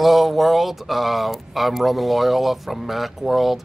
Hello, world. Uh, I'm Roman Loyola from Macworld.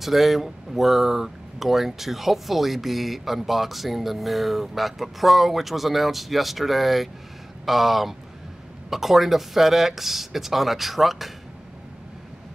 Today, we're going to hopefully be unboxing the new MacBook Pro, which was announced yesterday. Um, according to FedEx, it's on a truck.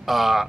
Uh,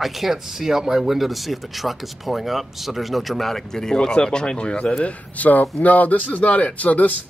I can't see out my window to see if the truck is pulling up, so there's no dramatic video. Well, what's that behind you? pulling Is that it? So no, this is not it. So this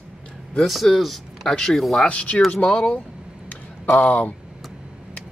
this is actually last year's model. Um,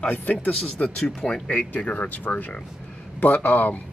I think this is the 2.8 gigahertz version, but um,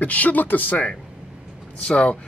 it should look the same. So.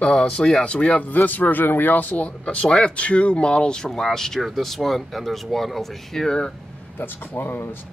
Uh, so yeah, so we have this version. We also so I have two models from last year. This one and there's one over here that's closed.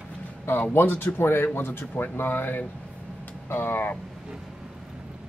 Uh, one's a 2.8, one's a 2.9 um,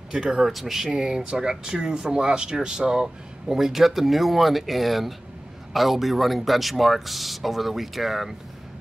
gigahertz machine. So I got two from last year. So when we get the new one in, I will be running benchmarks over the weekend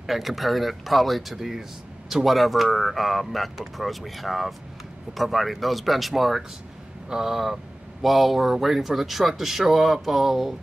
and comparing it probably to these to whatever uh, MacBook Pros we have. We're providing those benchmarks. Uh, while we're waiting for the truck to show up, I'll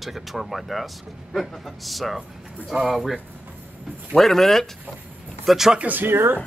take a tour of my desk. so, uh, we wait a minute. The truck is here.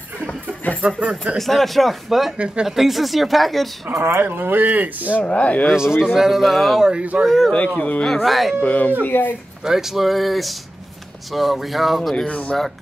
It's not a truck, but I think this is your package. All right, Luis. All right. Yeah, Luis is the is man of the hour. He's our hero. Thank you, Luis. All right. Boom. See Boom. you guys. Thanks, Luis. So we have the new Mac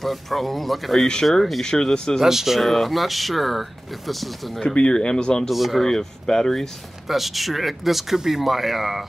but Pro. Look at Are you sure? Are You sure this isn't? That's true. Uh, I'm not sure if this is the new. could be your Amazon delivery So- of batteries. That's true. It, this could be my uh,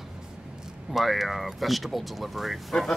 my uh, vegetable delivery. From,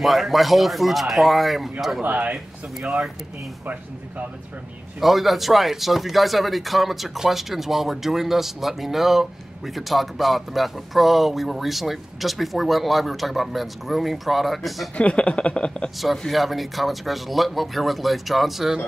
My- are- my Whole Foods live. Prime We are delivery. live, so we are taking questions and comments from YouTube. oh, that's right. So if you guys have any comments or questions while we're doing this, let me know. We could talk about the MacBook Pro. We were recently, just before we went live, we were talking about men's grooming products. so if you have any comments or questions, let, we're here with Leif Johnson.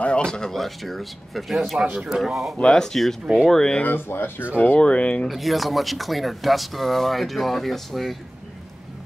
I also have last year's 15 inch last MacBook year's Pro. model. Last year's boring. Yes, last year's. Boring. And he has a much cleaner desk than I do, obviously.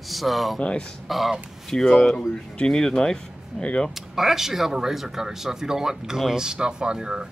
So, Nice. um, Do you uh, illusion. do you need a knife? There you go. I actually have a razor cutter, so if you don't want gooey Oh. stuff on your.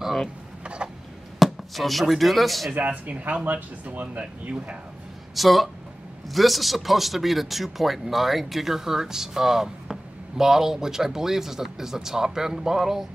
Um, Right. So, And should we do Mustang this? Is asking how much is the one that you have? So, this is supposed to be the 2.9 gigahertz um, model, which I believe is the is the top end model,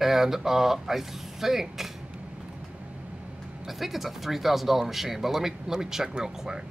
and uh, I think I think it's a three thousand dollar machine. But let me let me check real quick.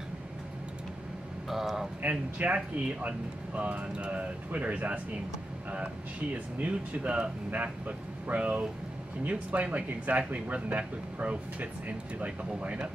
Um, And Jackie on on uh, Twitter is asking. Uh, she is new to the MacBook Pro. Can you explain like exactly where the MacBook Pro fits into like the whole lineup?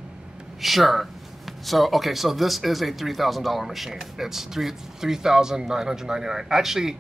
Sure. So okay, so this is a three thousand dollar machine. It's three three thousand nine hundred ninety nine. Actually,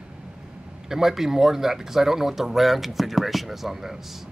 it might be more than that because I don't know what the RAM configuration is on this.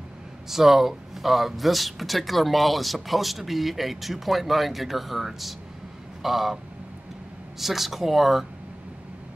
So uh, this particular model is supposed to be a two point nine gigahertz, uh, six core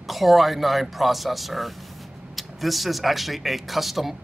Core i9 processor. This is actually a custom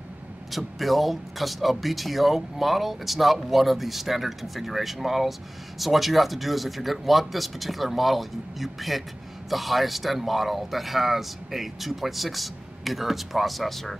to build a BTO model. It's not one of the standard configuration models. So what you have to do is if you want this particular model, you, you pick the highest end model that has a 2.6 gigahertz processor.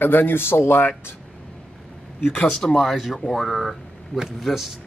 And then you select, you customize your order with this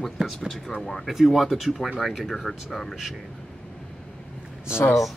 with this particular one. If you want the 2.9 gigahertz uh, machine. So,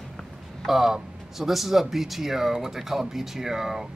um, so this is a BTO, what they call a BTO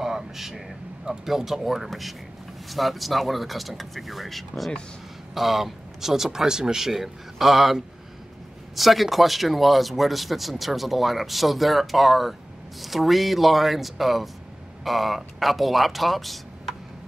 uh, machine, a build-to-order machine. It's not. It's not one of the custom configurations. Nice. Um, so it's a pricing machine. Um, second question was where this fits in terms of the lineup. So there are three lines of uh, Apple laptops.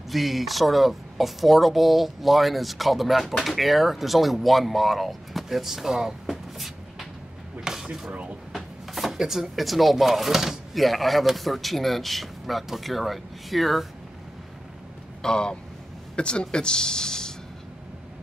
The sort of affordable line is called the MacBook Air. There's only one model. It's um, Which is super old. it's an it's an old model. This is yeah. I have a 13 inch MacBook Air right here. Um, it's an it's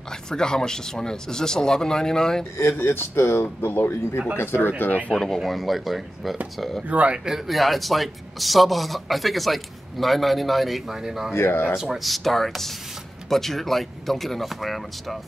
I forgot how much this one is. Is this 11.99? It, it's the the low. you- People I thought it consider it the affordable one lately, but uh, You're right. It, yeah, it's like sub. I think it's like 9.99, 8.99. Yeah. that's where it starts. But you're like don't get enough RAM and stuff.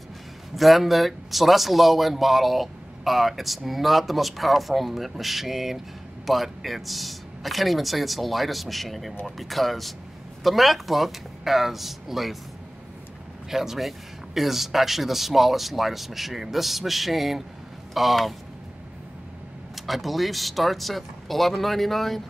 Then the so that's the low end model. Uh, it's not the most powerful m- machine, but it's I can't even say it's the lightest machine anymore because the MacBook, as Leif hands me, is actually the smallest, lightest machine. This machine, um, I believe starts at 1,199.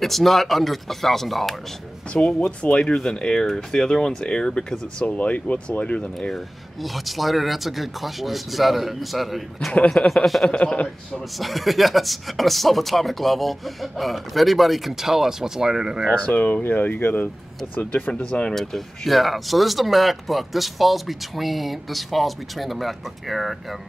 It's not under a thousand dollars. So what's lighter than air? If the other one's air because it's so light, what's lighter than air? What's lighter? That's a good question. Well, is, is that a it is used that a rhetorical question? Atomic, subatomic. yes, on a subatomic level. Uh, if anybody can tell us what's lighter than air. Also, yeah, you got a that's a different design right there. For sure. Yeah, so this is the MacBook. This falls between this falls between the MacBook Air and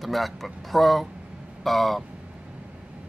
the MacBook Pro. Uh,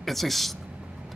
it's a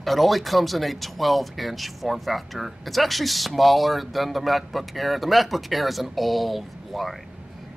it only comes in a 12 inch form factor. It's actually smaller than the MacBook Air. The MacBook Air is an old line,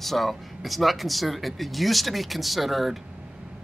so it's not considered. It, it used to be considered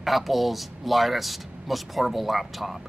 Apple's lightest, most portable laptop.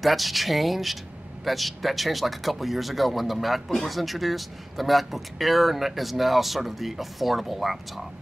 That's changed. That's, that changed like a couple years ago when the MacBook was introduced. The MacBook Air is now sort of the affordable laptop.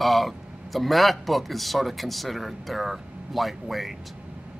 Uh, the MacBook is sort of considered their lightweight,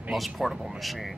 most portable machine.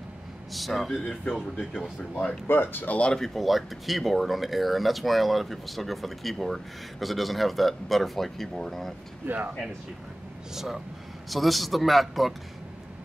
So It, it feels ridiculously light. But a lot of people like the keyboard on the Air, and that's why a lot of people still go for the keyboard because it doesn't have that butterfly keyboard on it. yeah. And it's cheaper. So, so this is the MacBook.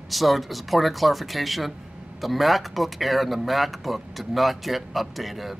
So, as a point of clarification, the MacBook Air and the MacBook did not get updated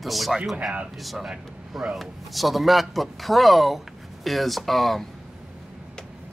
this So what cycle. you have is so, the MacBook Pro. so the MacBook Pro is um,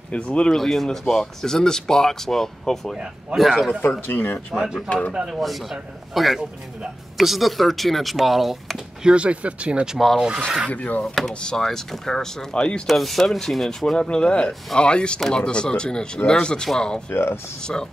Is literally in this box. is in this box. Well, hopefully. Yeah. Why We Yeah. also don't have you a talk- 13 inch Why don't you MacBook talk Pro. about it while you So- start uh, okay. opening it up? This is the 13 inch model. Here's a 15 inch model, just to give you a little size comparison. I used to have a 17 inch. What happened to that? Oh, I used to love wanna this put the- 17 inch. And there's a 12. Yes. So,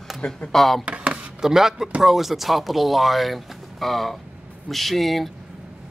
um, the MacBook Pro is the top of the line uh, machine.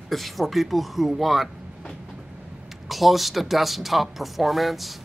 It's for people who want close to desktop performance.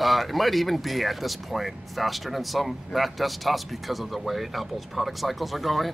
Uh, it might even be at this point faster than some Mac desktops because of the way Apple's product cycles are going.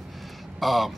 Um,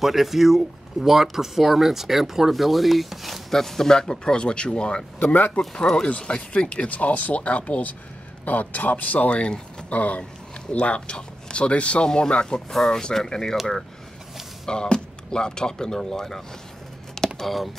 but if you want performance and portability, that's the MacBook Pro is what you want. The MacBook Pro is, I think, it's also Apple's uh, top-selling um, laptop. So they sell more MacBook Pros than any other uh, laptop in their lineup. Um,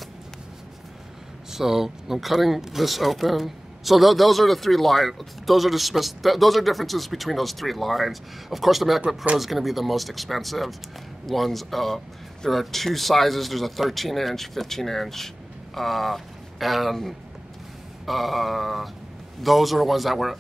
so I'm cutting this open. So th- those are the three lines. Those are the th- those are differences between those three lines. Of course, the MacBook Pro is going to be the most expensive ones. Uh, there are two sizes. There's a 13 inch, 15 inch, uh, and uh, those are the ones that were.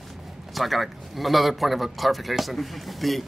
So I got a, another point of a clarification. the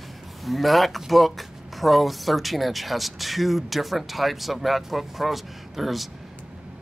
MacBook Pro 13 inch has two different types of MacBook Pros. There's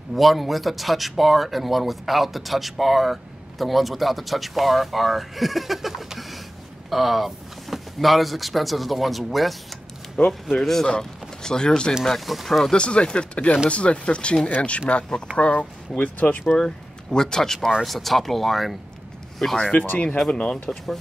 one with a touch bar and one without the touch bar. The ones without the touch bar are um, not as expensive as the ones with. Oh, there it is. So, so here's the MacBook Pro. This is a again, this is a 15-inch MacBook Pro With touch bar. with touch bar. It's the top of the line. Wait, does 15 have a non-touch bar?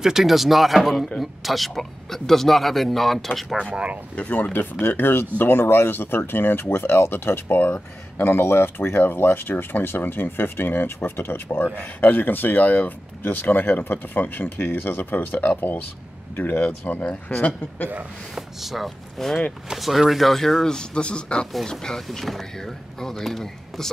15 does not have a Oh, okay. n- touch bar. Does not have a non-touch bar model. If you want a different, here's the one to the right is the 13 inch without the touch bar, and on the left we have last year's 2017 15 inch with the touch bar. As you can see, I have just gone ahead and put the function keys as opposed to Apple's doodads on there. Hmm. Yeah. So, All right. so here we go. Here's this is Apple's packaging right here. Oh, they even this.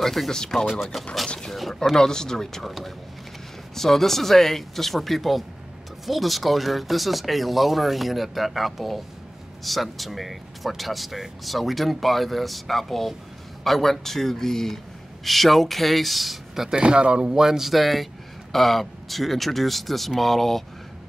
I think this is probably like a press kit. Or, or no, this is the return label. So this is a just for people. Full disclosure, this is a loaner unit that Apple sent to me for testing. So we didn't buy this. Apple. I went to the showcase that they had on Wednesday uh, to introduce this model,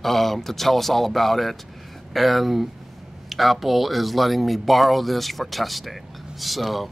um, to tell us all about it, and Apple is letting me borrow this for testing. So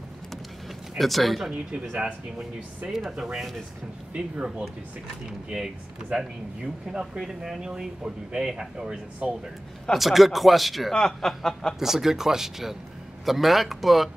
And It's a- George on YouTube is asking, when you say that the RAM is configurable to 16 gigs, does that mean you can upgrade it manually, or do they, ha- or is it soldered? That's a good question. That's a good question. The MacBook,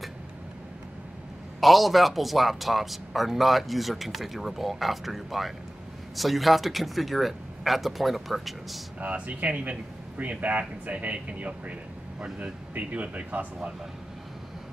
all of Apple's laptops are not user configurable after you buy it. So you have to configure it at the point of purchase. Uh, so you can't even bring it back and say, hey, can you upgrade it? Or do the, they do it, but it costs a lot of money?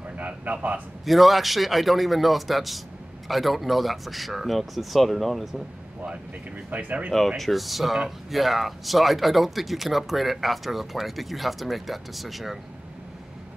Or not, not possible? You know, actually, I don't even know if that's, I don't know that for sure. No, because it's soldered on, isn't it? Well, I mean, they can replace everything, Oh, right? true. So, yeah. So I, I don't think you can upgrade it after the point. I think you have to make that decision.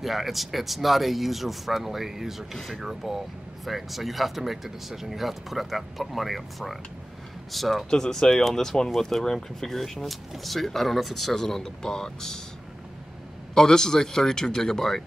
Yeah, it's it's not a user friendly, user configurable thing. So you have to make the decision. You have to put up that put money up front. So Does it say on this one what the RAM configuration is? see, I don't know if it says it on the box. Oh, this is a 32 gigabyte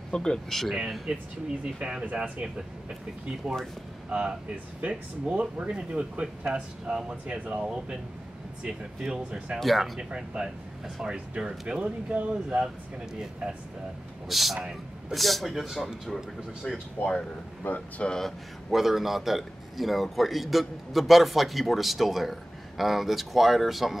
Oh, good. machine. And it's too easy. Fam is asking if the if the keyboard uh, is fixed. We'll, we're gonna do a quick test um, once he has it all open and see if it feels or sounds Yeah. any different. But as far as durability goes, that's gonna be a test uh, over S- time. They definitely get something to it because they say it's quieter, but uh, whether or not that, you know, quite, the the butterfly keyboard is still there. Um, that's quieter. Something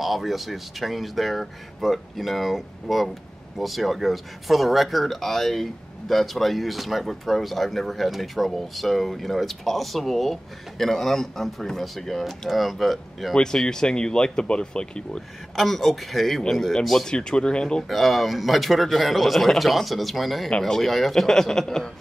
obviously has changed there, but you know, well, we'll see how it goes. For the record, I that's what I use as MacBook Pros. I've never had any trouble, so you know, it's possible. You know, and I'm I'm a pretty messy guy, uh, but yeah, Wait, so you're saying you like the butterfly keyboard? I'm okay with And, it. and what's your Twitter handle? um, my Twitter handle is Leif Johnson. It's my name, L E I F Johnson. All right.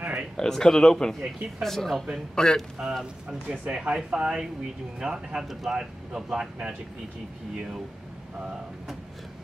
All right, let's cut it open. Yeah, keep cutting So- it open. Okay, Um, I'm just gonna say hi-fi. We do not have the black the Black Magic vGPU, um,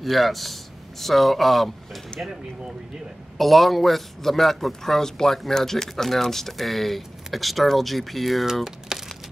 yes. So um, if we get it, we will review it. along with the MacBook Pros, Blackmagic announced a external GPU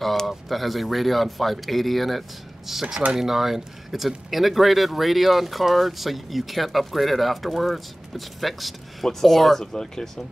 uh, that has a Radeon 580 in it, 699. It's an integrated Radeon card, so you- you can't upgrade it afterwards. It's fixed. What's the or, size of that case then?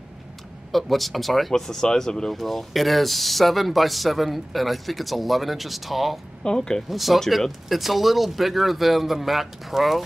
uh, what's I'm sorry. What's the size of it overall? It is seven by seven, and I think it's 11 inches tall. Oh, okay. That's So not too it- bad. it's a little bigger than the Mac Pro.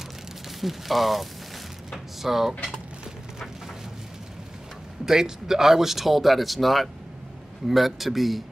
Um, so they, I was told that it's not meant to be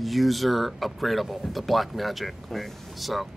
user upgradable. The Black Magic thing. So,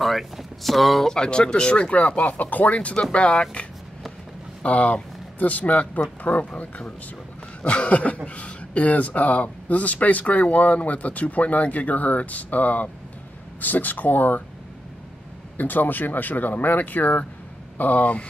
all right. So I put it took the the shrink wrap off. According to the back, um, this MacBook Pro probably covered this is uh, this is a space gray one with a 2.9 gigahertz, uh, six core Intel machine. I should have got a manicure. Um,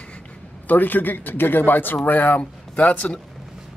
32 gig- gigabytes of RAM. That's an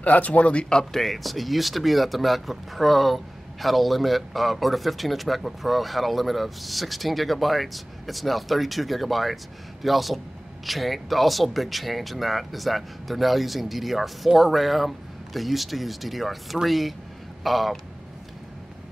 that's one of the updates. It used to be that the MacBook Pro had a limit, uh, or the 15-inch MacBook Pro had a limit of 16 gigabytes. It's now 32 gigabytes. They also change. The also big change in that is that they're now using DDR4 RAM. They used to use DDR3. Uh,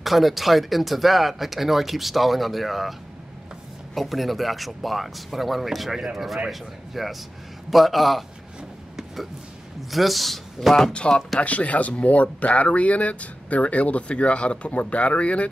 kind of tied into that, I, I know I keep stalling on the uh, opening of the actual box, but I want to make sure I get the have a right. information. Yes, but uh, th- this laptop actually has more battery in it. They were able to figure out how to put more battery in it,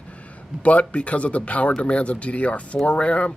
but because of the power demands of DDR4 RAM,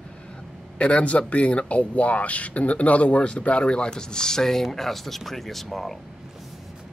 it ends up being a wash. In, in other words, the battery life is the same as this previous model.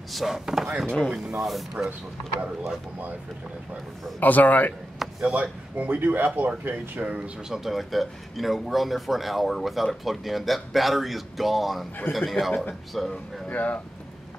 So, I am totally not impressed with the battery life on my 15 inch MacBook Pro. Oh, is that right? Yeah, like when we do Apple Arcade shows or something like that, you know, we're on there for an hour without it plugged in. That battery is gone within the hour. So, yeah. yeah.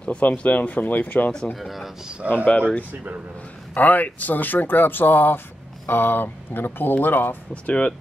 So thumbs down from Leif Johnson. Yes. On I'd battery. Like to see better battery. All right, so the shrink wrap's off. Um, I'm gonna pull the lid off. Let's do it.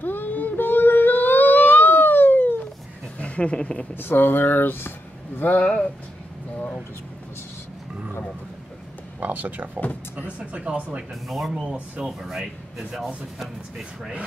so there's that. No, I'll just put this. I'm open. Wow, such a fault. So this looks like also like the normal silver, right? Does it also come in space gray?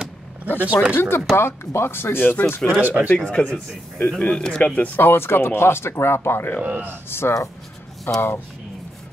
That's funny. Didn't the box, box say Yeah, it space says gray? space. I, I think it's because gray. it's It is it, space gray. it, it's got this. Oh, it's got the foam on plastic wrap on it. So, um,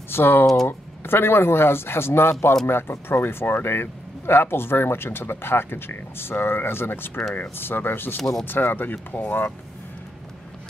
so if anyone who has has not bought a MacBook Pro before, they Apple's very much into the packaging. So as an experience, so there's this little tab that you pull up.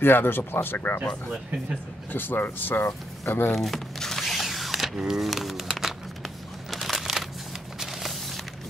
Yeah, there's a plastic wrap on Just it. just- Just load it. So, and then. And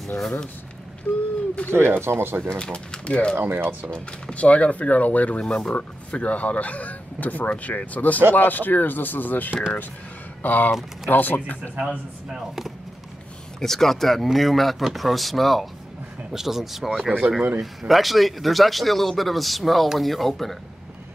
there it is. So, yeah, it's almost identical. Yeah. On the outside. So I got to figure out a way to remember, figure out how to differentiate. So this is last year's. This is this year's. Um, and also, Daisy says, "How does it smell?" it's got that new MacBook Pro smell, which doesn't smell like Smells like anything. money. Actually, there's actually a little bit of a smell when you open it,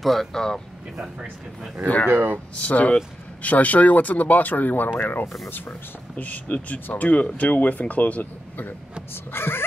but um, Get that first good whiff. Here yeah. we go. So, Do it. Should I show you what's in the box, or do you want to open this first? Just, uh, just Solve do a, do a whiff and close it. Okay. So,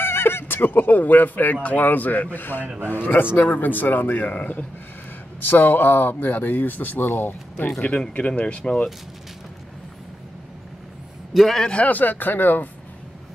do a whiff and Line- close it. Quick line of that. That's never been said on the. Uh... So um, yeah, they use this little. Get get in, get in there, smell it. Yeah, it has that kind of.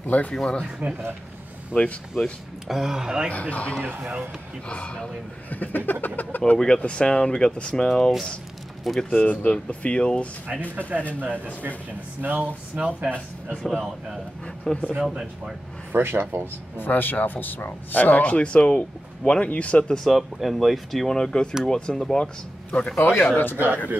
Life you wanna? Leif's, Leif's. I like this video now. People smelling. Well, we got the sound, we got the smells. We'll get the, the, the feels. I didn't put that in the description. Smell smell test as well. Uh, smell benchmark. Fresh apples. Fresh apple smell. So, Actually, so why don't you set this up and Leif, do you want to go through what's in the box? okay. Oh yeah, that's a good I idea. could do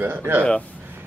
that. Yeah.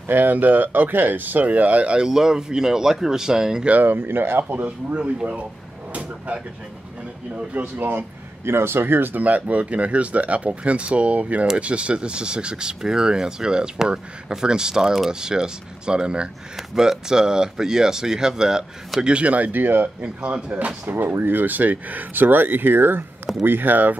And uh, okay, so yeah, I, I love you know, like we were saying, um, you know, Apple does really well with their packaging, and it, you know, it goes along. You know, so here's the MacBook. You know, here's the Apple Pencil. You know, it's just it's just this experience. Look at that. It's for a freaking stylus. Yes, it's not in there, but uh, but yeah. So you have that. So it gives you an idea in context of what we usually see. So right here we have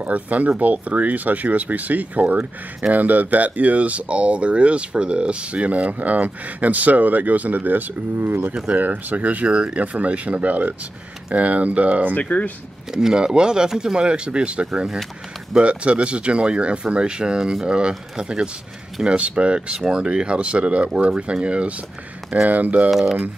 our Thunderbolt 3 slash USB-C cord, and uh, that is all there is for this, you know. Um, and so that goes into this. Ooh, look at there. So here's your information about it. And um, Stickers? no, well, I think there might actually be a sticker in here, but uh, this is generally your information. Uh, I think it's you know specs, warranty, how to set it up, where everything is, and um,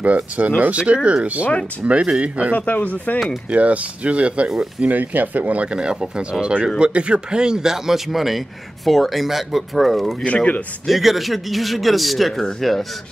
but uh, No no, sticker? stickers. What? Maybe. I thought that was the thing. Yes, usually I think you know you can't fit one like an Apple Pencil. Oh, so true. but if you're paying that much money for a MacBook Pro, you, should know get a you get a sticker. you should get a sticker. Yes.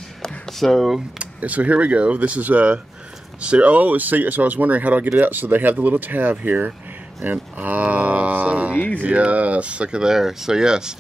So so here we go. This is a so oh see so I was wondering how do I get it out? So they have the little tab here, and ah so easy. Yes, look at there. So yes,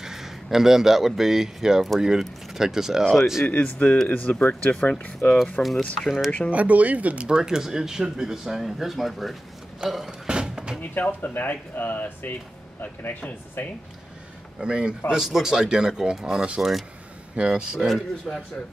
and then that would be yeah where you would take this out. So is the is the brick different uh, from this generation? I believe the brick is it should be the same. Here's my brick. Can you tell if the mag uh, safe uh, connection is the same? I mean, this looks identical, honestly. Yes, and use MagSafe anyway.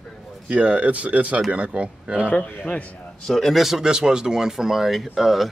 yeah, it's it's identical. Yeah. Okay. Oh, yeah, nice. So, and this this was the one for my uh,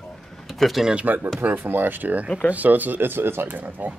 15-inch MacBook Pro from last year. Okay. So it's it's it's identical.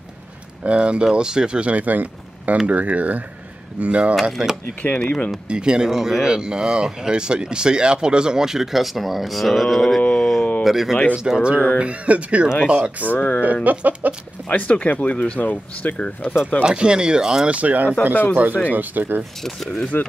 And uh, let's see if there's anything under here. No, I think You can't even. you can't even Oh, move it. No, they say you see Apple doesn't want you to customize, so oh, that even nice goes down burn. to your, to your nice box. burn. I still can't believe there's no sticker. I thought that was I can't either. Honestly, I'm kind of that a surprised there's no sticker. Is, is it?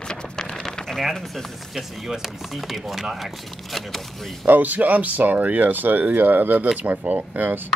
And Adam says it's just a USB-C cable and not actually Thunderbolt 3. Oh, I'm sorry. Yes, uh, yeah, that, that's my fault. Yes,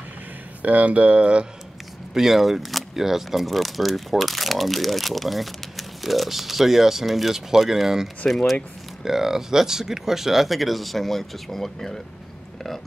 and uh, but you know, it has Thunderbolt 3 port on the actual thing. Yes. So yes, and then you just plug it in. Same length? Yeah, that's a good question. I think it is the same length just from looking at it. Yeah.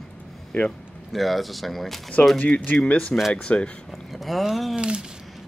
Yeah. Yeah, it's the same length. So do you do you miss MagSafe? Uh,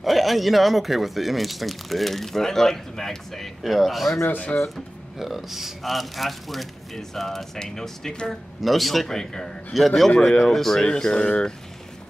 I, I, you know, I'm okay with it. I mean, this thing's big, but I uh, like the MagSafe. yeah. thought I miss nice. it. yes. Um, Ashworth is uh, saying no sticker. No deal sticker. Breaker. Yeah, deal breaker. Deal breaker.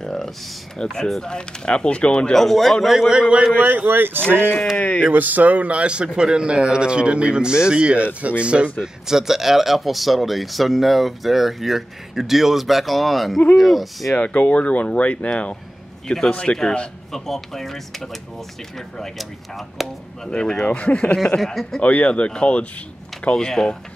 Yes. That's, That's it. I- Apple's going Oh, down. Oh wait, no, wait, wait, wait, wait, wait, See, Yay. it was so nicely put in there that you Oh, didn't even see it. it. We It's so, missed it. It's at the Apple subtlety. So no, there, your your deal is back on. Yes. Yeah, go order one right now. You Get know those how, stickers. Like, uh, football players put like the little sticker for like every tackle. That There we go. or things like that. Oh yeah, the college college yeah. ball.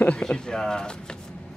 we should. Uh,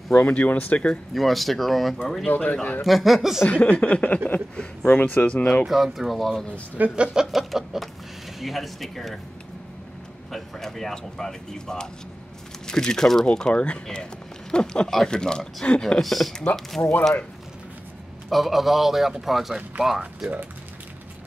Roman, do you want a sticker? You want a sticker, Roman? where would you No, put it thank you. Roman says no. I've nope. gone through a lot of those stickers. If you had a sticker put for every Apple product you bought. Could you cover a whole car? Yeah. I could not. Yes. Not for what I of, of all the Apple products I bought. Yeah.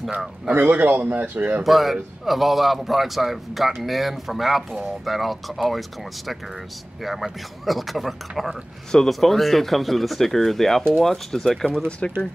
No. I mean, look at all the Macs we have. But here. of all the Apple products I've gotten in from Apple that all always come with stickers, yeah, it might be able to cover a car. So the phone Sorry. still comes with a sticker. The Apple Watch, does that come with a sticker?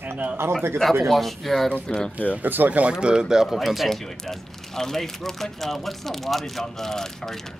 And uh, I don't think it's Apple big Watch, enough. yeah, I don't think Yeah, it, yeah. It's like kind of like the, the Apple I Pencil. bet you it does. Uh, Leif, real quick, uh, what's the wattage on the charger?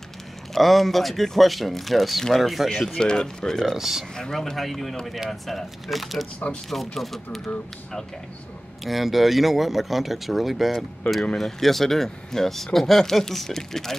Um, that's a good question. Yes. Matter of fact, see. Should say it um, right here. yes. And Roman, how are you doing over there on setup? it, it's, I'm still jumping through hoops. Okay. So. And uh, you know what? My contacts are really bad. Oh, do you want me to? Yes, I do. Yes. Cool. I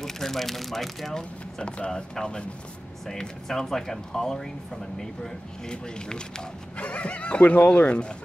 will turn my mic down since uh, Talman is saying it sounds like I'm hollering from a neighbor neighboring rooftop. Quit hollering.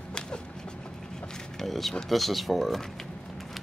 That is what this is for.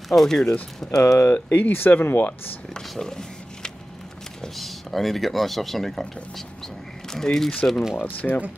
Oh, here it is. Uh, 87 watts. 87. Yes. I need to get myself some new contacts. So. 87 watts. Yep.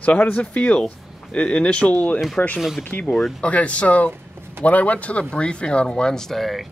So how does it feel? I- initial impression of the keyboard. Okay, so when I went to the briefing on Wednesday,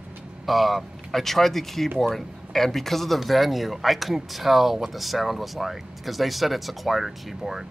uh, I tried the keyboard, and because of the venue, I couldn't tell what the sound was like because they said it's a quieter keyboard.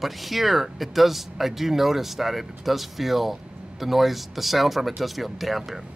But here, it does. I do notice that it does feel the noise, the sound from it does feel dampened.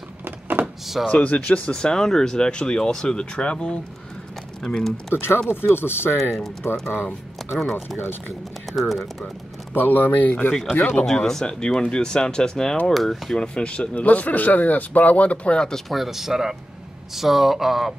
So, So is it just the sound, or is it actually also the travel? I mean, the travel feels the same, but um, I don't know if you guys can hear it, but but let me. Get I think I the think other we'll do one. the. Do you want to do the sound test now, or do you want to finish setting it Let's up? finish or- setting this, but I wanted to point out this point of the setup. So, um,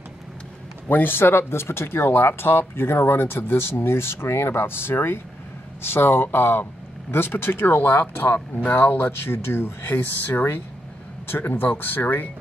when you set up this particular laptop, you're going to run into this new screen about Siri. So, um, this particular laptop now lets you do Hey Siri to invoke Siri.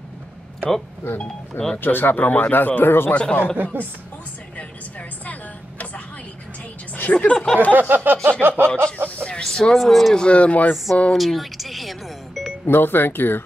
Oh, And, and Oh, it just there- happened on my. That, phone. there goes my phone. Pox, also known as varicella, is a highly contagious Chicken pox. Chicken pox. For some reason, my phone. Would you like to hear more? No, thank you.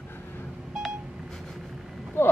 Well,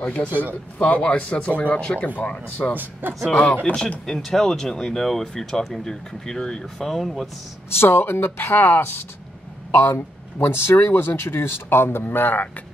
I, I guess I thought I said something about chicken pox. So. So Oh. it, it should intelligently know if you're talking to your computer or your phone. What's So in the past, on when Siri was introduced on the Mac,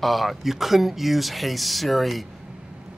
uh, you couldn't use Hey Siri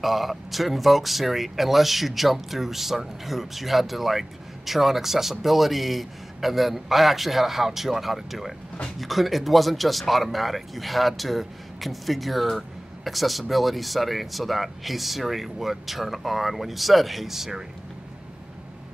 uh, to invoke Siri unless you jumped through certain hoops. You had to like turn on accessibility, and then I actually had a how-to on how to do it. You couldn't. It wasn't just automatic. You had to configure accessibility settings so that Hey Siri would turn on when you said Hey Siri.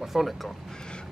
My phone didn't.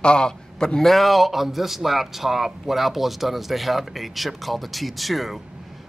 Uh, but now on this laptop, what Apple has done is they have a chip called the T2,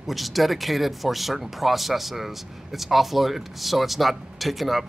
which is dedicated for certain processes. It's offloaded, so it's not taken up,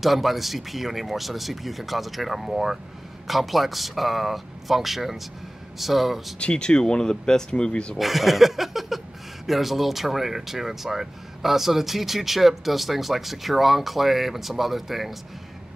done by the CPU anymore. So the CPU can concentrate on more complex uh, functions. So T2, one of the best movies of all time? yeah, there's a little Terminator 2 inside. Uh, so the T2 chip does things like secure enclave and some other things.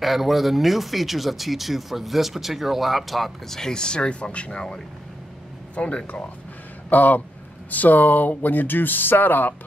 And one of the new features of T2 for this particular laptop is Hey Siri functionality. Phone didn't go off. Um, so when you do setup,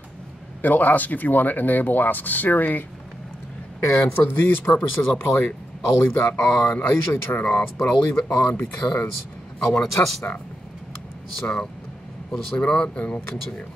it'll ask you if you want to enable Ask Siri. And for these purposes, I'll probably I'll leave that on. I usually turn it off, but I'll leave it on because I want to test that. So we'll just leave it on and we'll continue.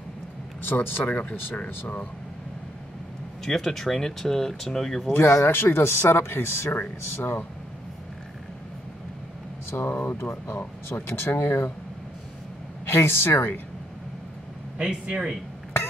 So it's setting up Hey Siri. So Do you have to train it to, to know your voice? yeah, it actually does set up Hey Siri. So so do I? Oh, so I continue. Hey Siri. Hey Siri.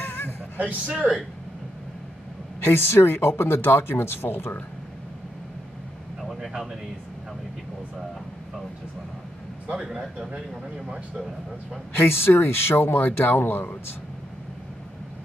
Hey Siri. Hey Siri, open the documents folder. I wonder how many how many people's uh, phones just went off. It's not even activating on any of my stuff. That's fine. Hey Siri, show my downloads.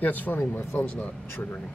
Yeah, it's funny. My phone's not triggering.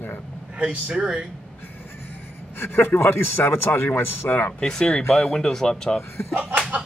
Yeah. Hey Siri. Everybody's sabotaging my setup. Hey Siri, buy a Windows laptop.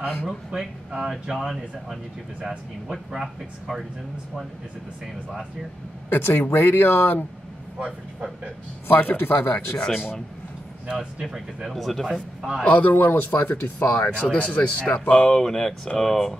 Um, real quick, uh, John is on YouTube is asking what graphics card is in this one. Is it the same as last year? It's a Radeon 555X. 555X. It's yes. the same one. No, it's different because the other Is one it different? Five, Other one was 555, so Now this is has a an step X. up. Oh, an X. Oh.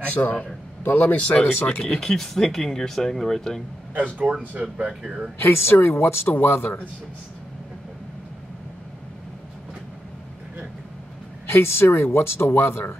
X so, better. but let me say Oh, this it, so I it- can. it keeps thinking you're saying the right thing. As Gordon said back here. Hey Siri, what's the weather? It's just- Hey Siri, what's the weather?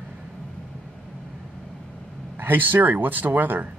Hey Siri, what's the weather?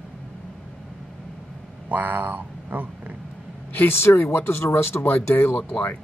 Wow. Oh, okay. Hey Siri, what does the rest of my day look like?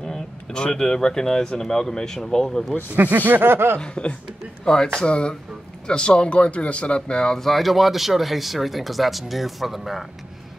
Alright. It should uh, recognize an amalgamation of all of our voices. All right, so so I'm going through the setup now. I just wanted to show the Hey Siri thing because that's new for the Mac.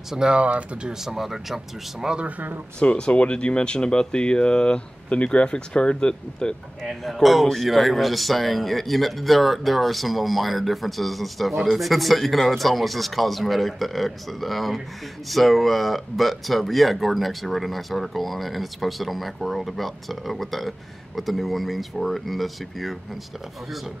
So now I have to do some other jump through some other hoops. so, so what did you mention about the uh, the new graphics card that that And uh, Oh, was you know, he was about- just saying, you know, there are there are some little minor differences and stuff, Well, but it's it's, it's you know, it's almost as cosmetic the X. Um, so, uh, but uh, but yeah, Gordon actually wrote a nice article on it, and it's posted on MacWorld about uh, what the what the new one means for it and the CPU and stuff. Oh, here's so, one.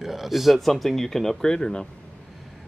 yeah, is that something you can upgrade or no?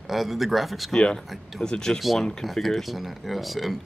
uh, the, the graphics card? Yeah. I don't Is it just so. one I think it's configuration? in it, yes, Oh. and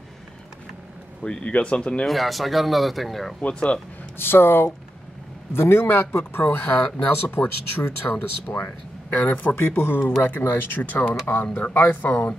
Well, you got something new? Yeah, so I got another thing new. What's up? So, the new MacBook Pro now supports True Tone display. And if for people who recognize True Tone on their iPhone,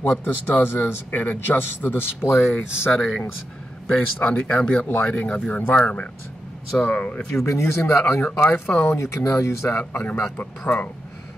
what this does is it adjusts the display settings based on the ambient lighting of your environment. So, if you've been using that on your iPhone, you can now use that on your MacBook Pro.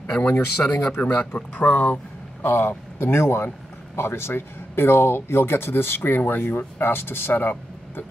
And when you're setting up your MacBook Pro, uh, the new one, obviously, it'll you'll get to this screen where you're asked to set up the,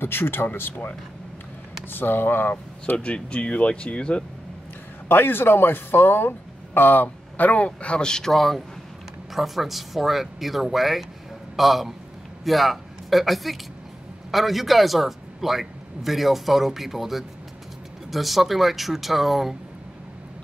the True Tone display. So um, So do, do you like to use it? I use it on my phone. Um, I don't have a strong preference for it either way. Um, yeah, I- I think I don't. You guys are like video photo people. Did, does something like True Tone?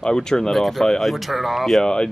I would turn that off. I, I would turn it off? Yeah, I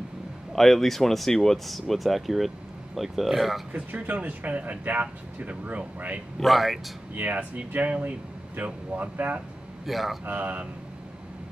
I at least want to see what's what's accurate, like the Yeah, Because True Tone is trying to adapt to the room, right? Yeah. right. Yeah, so you generally don't want that. Yeah, Um,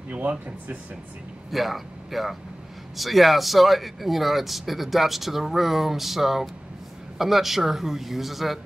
you want consistency. yeah, yeah. So yeah, so I, you know, it's it adapts to the room. So I'm not sure who uses it.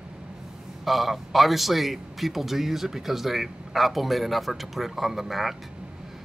Uh, obviously, people do use it because they Apple made an effort to put it on the Mac.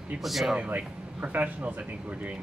People So- like professionals. I think who are doing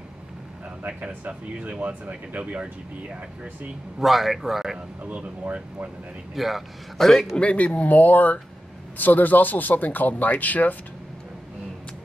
um, that kind of stuff. They usually want some like Adobe RGB accuracy, Right, right. um, a little bit more more than anything. Yeah, I So- think maybe more. So there's also something called night shift,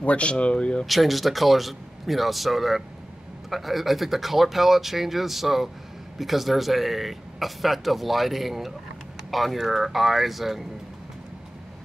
which Oh yeah. changes the colors. You know, so that I, I think the color palette changes. So because there's a effect of lighting on your eyes and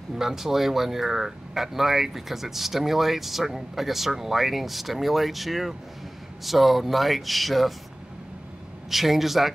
mentally when you're at night because it stimulates certain. I guess certain lighting stimulates you. So night shift changes that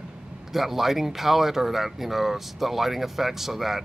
that lighting palette or that you know the lighting effect so that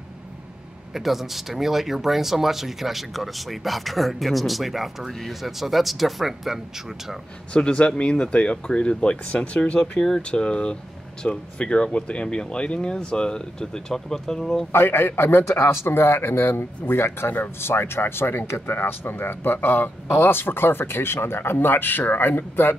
it doesn't stimulate your brain so much so you can actually go to sleep after get some sleep after you use it. So that's different than true tone. So does that mean that they upgraded like sensors up here to to figure out what the ambient lighting is? Uh, did they talk about that at all? I, I, I meant to ask them that and then we got kind of sidetracked so i didn't get to ask them that. But uh, i'll ask for clarification on that. I'm not sure. I that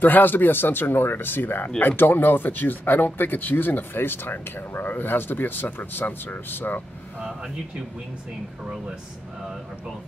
there has to be a sensor in order to see that. Yeah. i don't know if it's used i don't think it's using the facetime camera. It has to be a separate sensor so Uh, on YouTube, Wingsley and Corollas uh, are both.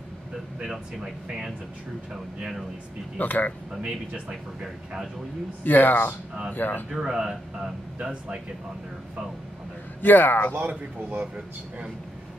They don't seem like fans of True Tone, generally speaking. Okay. But maybe just like for very casual use. yeah Um, yeah Endura um, does like it on their phone. On their. yeah A lot of people love it, and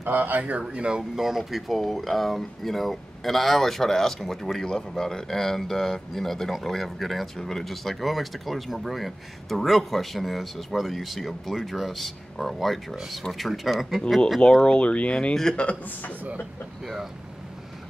uh, I hear you know normal people, um, you know, and I always try to ask them what do, what do you love about it, and uh, you know they don't really have a good answer, but it's just like oh it makes the colors more brilliant. The real question is is whether you see a blue dress or a white dress with True Tone. L- Laurel or Yanni? yes. So, yeah.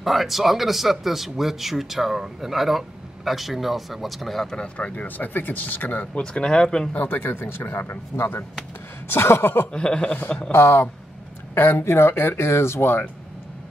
All right, so I'm going to set this with True Tone, and I don't actually know if what's going to happen after I do this. I think it's just going to. What's gonna happen? I don't think anything's going to happen. Nothing. So, um, and you know, it is what?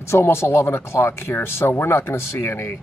It's almost 11 o'clock here, so we're not going to see any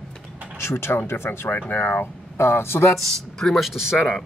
True Tone difference right now. Uh, so that's pretty much the setup.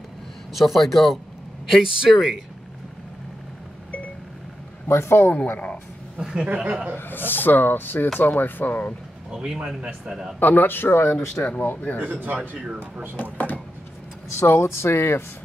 So if I go, "Hey Siri," my phone went off. so see, it's on my phone. Well, we might have messed that up. I'm not sure I understand. Well, yeah. Is it tied to your personal account? So let's see if.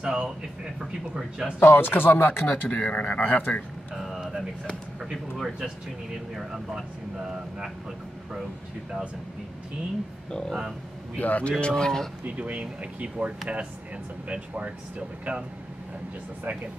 So, if, if for people who are just Oh, it's because I'm not connected to the internet. I have to. Uh, that makes sense. For people who are just tuning in, we are unboxing the MacBook Pro 2018. Oh. Um, we Yeah, I to will be doing a keyboard test and some benchmarks still to come in just a second.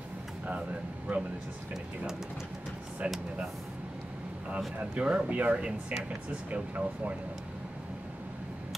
Uh, then Roman is just finishing up setting it up. Um, Endura, we are in San Francisco, California.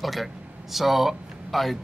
Okay. So I.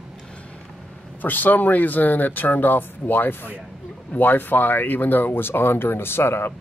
For some reason, it turned off Wi Oh yeah. Wi-Fi, even though it was on during the setup.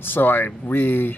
So I reconfigured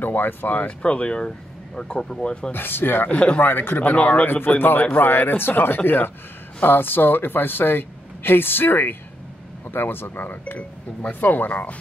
the Wi-Fi. It's probably our our corporate Wi-Fi. Yeah, right. It could have I'm been not- I'm our. not gonna it blame the probably- right. It's fine. Yeah. Uh, so if I say, "Hey Siri," well, that was not a good. My phone went off.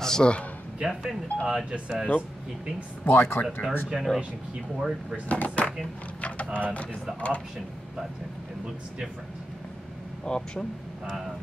So Geffen uh, just says Nope. he thinks Well, I the clicked it, third so- generation keyboard versus the second um, is the option button. It looks different. Option. Um,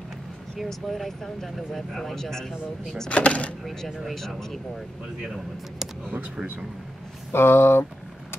Here's what I found on the web for I just Hello Things Second. version That regeneration keyboard. What does the other one look like? It looks pretty similar. um,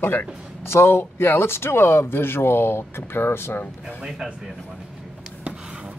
okay. So yeah, let's do a visual comparison. And Leif has the other one.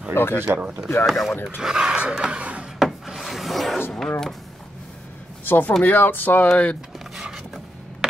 Oh, Okay. He's got it right there. Yeah, I got one here too. So, some room. So from the outside,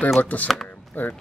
they look the same. They're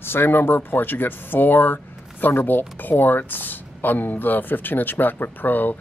same number of ports. You get four Thunderbolt ports on the 15-inch MacBook Pro.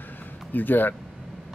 You get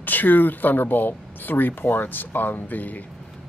two Thunderbolt 3 ports on the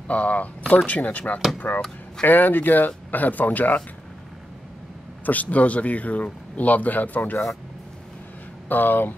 uh, 13-inch MacBook Pro, and you get a headphone jack. For those of you who love the headphone jack. Um,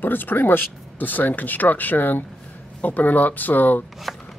but it's pretty much the same construction. Open it up so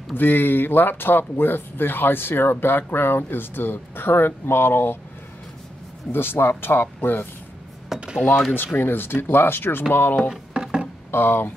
The laptop with the High Sierra background is the current model. This laptop with the login screen is last year's model. Does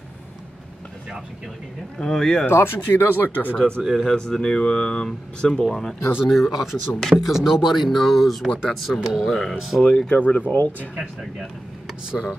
the option key look any different? Oh yeah. The option key does look It different. does. It has the new um, symbol on it. It has a new option symbol because nobody knows what that symbol is. Well, they got rid of Alt. Didn't catch there yet. So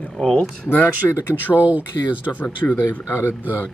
Yeah, Alt. they actually the control key is different too. They've added the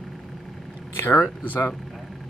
caret. Is that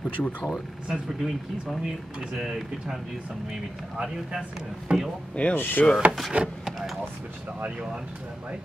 what you would call it? Since we're doing keys, why don't we, is a good time to do some maybe audio testing and feel? Yeah, let's do it. Alright, I'll switch the audio on to that mic.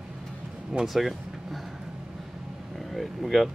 One second. All right, we got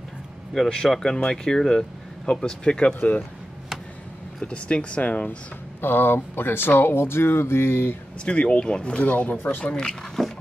we got a shotgun mic here to help us pick up the the distinct sounds. Um, okay, so we'll do the Let's do the old one. we'll do the old one first. Let me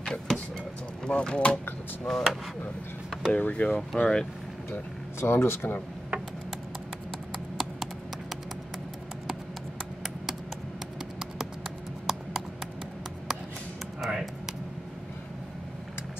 get this uh, it's on level because it's not. Right. There we go. All right. Okay. So I'm just gonna.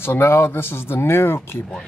So now this is the new keyboard.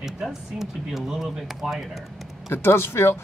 It does seem to be a little bit quieter. It does feel.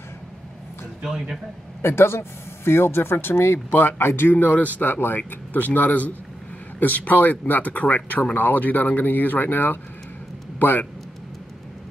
Does it feel any different? It doesn't feel different to me, but I do notice that like there's not as. It's probably not the correct terminology that I'm going to use right now, but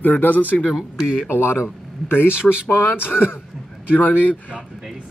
there doesn't seem to be a lot of bass response. do you know what I mean?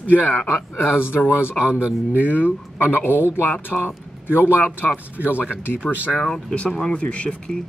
Drop the bass? Yeah, uh, as there was on the new, on the old laptop. The old laptop feels like a deeper sound. There's something wrong with your shift key.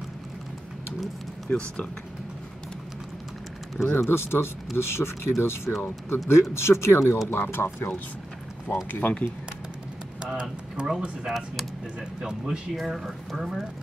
Feels stuck. Yeah, this does. This shift key does feel. The, the shift key on the old laptop feels funky. Funky. Um, Carolus is asking, does it feel mushier or firmer?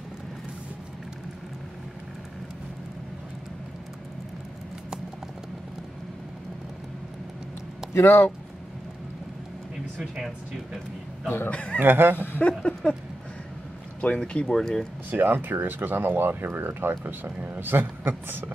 You know, Maybe switch hands too, because Yeah. Playing the keyboard here. See, I'm curious because I'm a lot heavier typist than he is. so,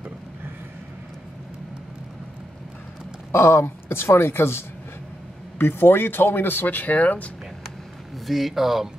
um, it's funny because before you told me to switch hands, yeah. the um,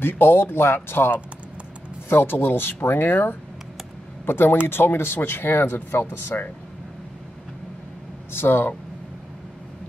the old laptop felt a little springier, but then when you told me to switch hands, it felt the same. So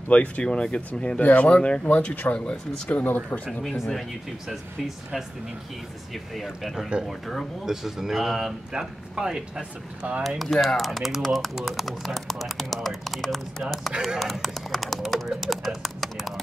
Leif, do you want to get some hand yeah, action why in don't, there? why don't you try Leif? Let's get another person's And Wingsley on opinion. YouTube says, please test the new keys to see if they are better Okay. and more durable. This is the new one? um, That's probably a test of time. Yeah. And maybe we'll, we'll, we'll start collecting all our Cheetos dust, um, just sprinkle over it and test to see how,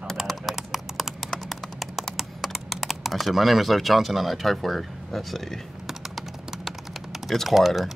how that affects it. I said, my name is Leif Johnson and I type weird. Let's see. It's quieter.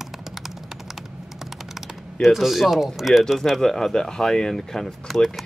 Yeah, It's a does- subtle It, yeah, it doesn't have that uh, that high end kind of click.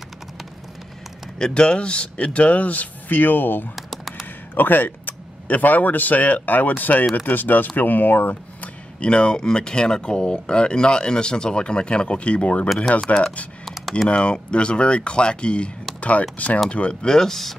It does. It does feel. Okay, if I were to say it, I would say that this does feel more, you know, mechanical. Uh, not in the sense of like a mechanical keyboard, but it has that, you know, there's a very clacky type sound to it. This.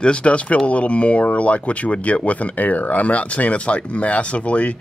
This does feel a little more like what you would get with an Air. I'm not saying it's like massively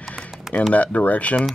in that direction,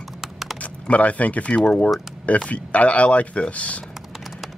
but I think if you were work, if you, I, I like this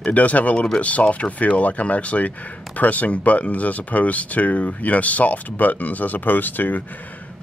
it does have a little bit softer feel like i'm actually pressing buttons as opposed to you know soft buttons as opposed to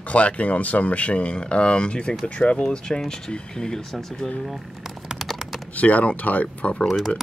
clacking on some machine um, Do you think the travel has changed? Do you, can you get a sense of that at all? see i don't type properly but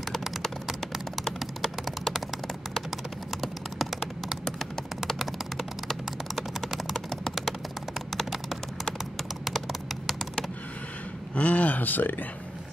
Ah, let's see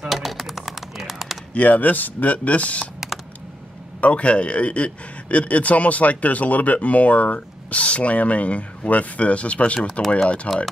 So it, it's, yeah. Yeah, this th- this okay. It, it it's almost like there's a little bit more slamming with this, especially with the way I type.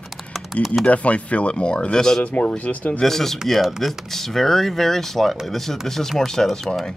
You, you definitely feel it more. This that has more resistance. this maybe? is yeah. This very very slightly. This is this is more satisfying.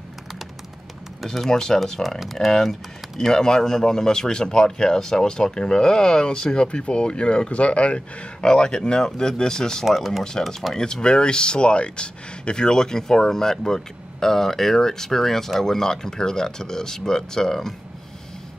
This is more satisfying, and you know, I might remember on the most recent podcast I was talking about. Oh, I don't see how people, you know, because I, I I like it. No, th- this is slightly more satisfying. It's very slight. If you're looking for a MacBook uh, Air experience, I would not compare that to this, but. Um,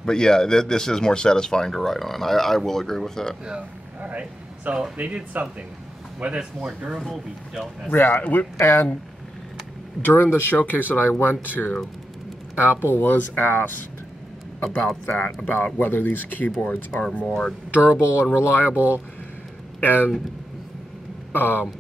but yeah, th- this is more satisfying to write on. I, I will agree with that. Yeah. All right. So they did something. Whether it's more durable, we don't Yeah, we, and during the showcase that I went to, Apple was asked about that, about whether these keyboards are more durable and reliable, and um,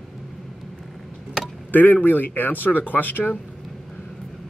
they didn't really answer the question.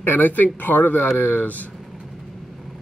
And I think part of that is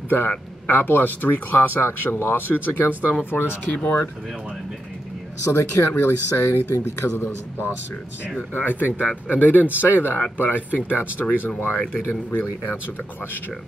that Apple has three class action lawsuits against them for this Uh, keyboard. So they don't want to admit. So they can't really say anything because of those lawsuits. Fair. I think that, and they didn't say that, but I think that's the reason why they didn't really answer the question.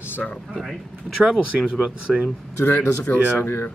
So, All right. The travel seems about the same. do they, does it feel the same to you?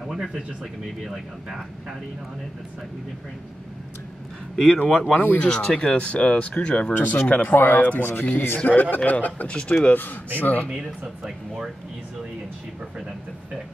I wonder if there's just like a, maybe like a back padding on it that's slightly different. You know, why, why don't we just Yeah. take a, s- a screwdriver Just and just kind of pry pry up one of the keys. keys, right? Yeah, let's just do that. Maybe So- they made it so it's like more easily and cheaper for them to fix.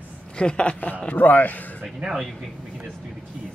Um, Right. It's like now you can we can just do the keys.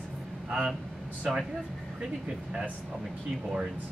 Um, so I think that's a pretty good test on the keyboards.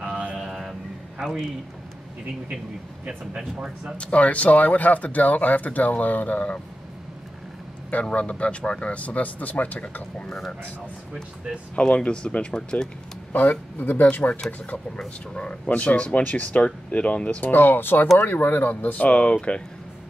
Um, how we? You think we can get some benchmarks up? All right, so I would have to down. I have to download um, and run the benchmark on this. So this this might take a couple All right, minutes. I'll switch this. How long does the benchmark take? But the benchmark takes a couple minutes to run. Once so, you once you start it on this one. Oh, so I've already run it on this one. Oh, okay.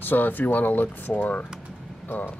So if you want to look for, uh,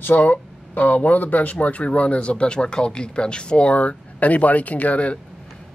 so uh, one of the benchmarks we run is a benchmark called Geekbench 4. Anybody can get it.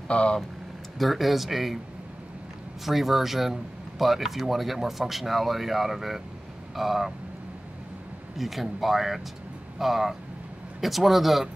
Um, there is a free version, but if you want to get more functionality out of it, uh, you can buy it. Uh, it's one of the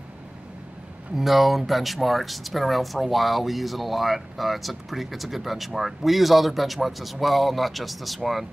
known benchmarks. It's been around for a while. We use it a lot. Uh, it's a pretty, it's a good benchmark. We use other benchmarks as well, not just this one.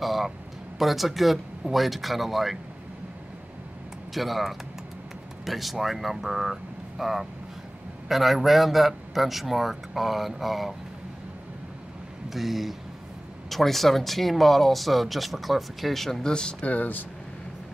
Uh, but it's a good way to kind of like get a baseline number. Um, and I ran that benchmark on um, the 2017 model. So just for clarification, this is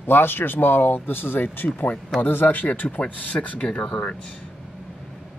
last year's model. This is a 2. Point, no, this is actually a 2.6 gigahertz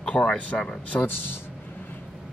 Core i7. So it's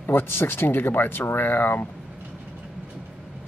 with 16 gigabytes of RAM.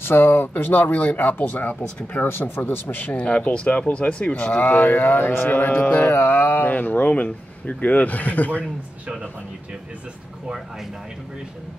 So there's not really an apples to apples comparison for this machine. Apples to apples. I see what you did Ah, there. yeah, you see what I did there? Ah. Man, Roman, you're good. I think Gordon showed up on YouTube. Is this the Core i9 version?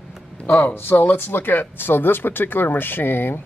Oh, so let's look at so this particular machine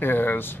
is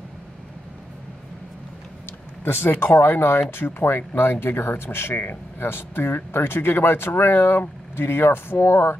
this is a Core i9 2.9 gigahertz machine. It has 32 gigabytes of RAM, DDR4.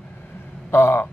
Uh,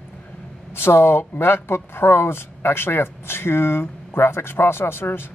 so MacBook Pros actually have two graphics processors.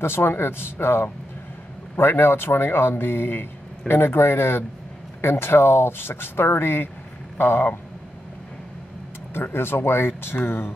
This one, it's um, right now it's running on the integrated Intel 630. Um, there is a way to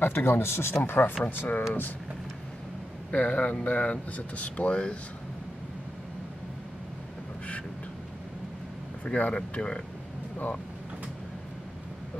I have to go into system preferences and then is it displays oh shoot I forgot how to do it oh.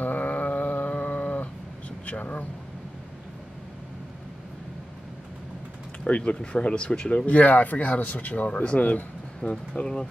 Uh, is it general Are you looking for how to switch it over? yeah I forget how to switch it over Isn't it? A, uh, I don't know.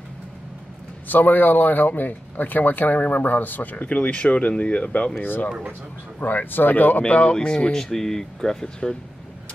somebody online help me I can't why can't I remember how to switch it? You it can at least show it in the about me, right? So- Wait, what's up? right so how I to go about manually me switch the graphics card.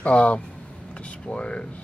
um, displays display preferences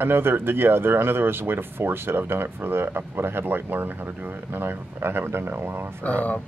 I know there, the- yeah, there. I know there was a way to force it. I've done it for the, but I had to like learn how to do it, and then I, I haven't done that in a while. I forgot. um,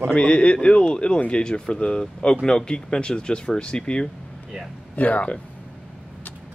Let I mean, let me- it, it, it'll it'll engage it for the. Oh no, Geekbench is just for CPU. Yeah. yeah Okay.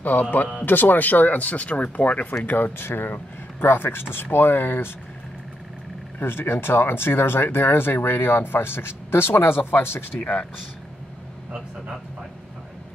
Uh, but Uh, just want to show you on system report if we go to graphics displays. Here's the Intel, and see there's a there is a Radeon 560. This one has a 560X. Oh, so not the 5, 5,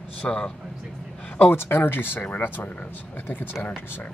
So 560. Oh, it's Energy Saver. That's what it is. I think it's Energy Saver.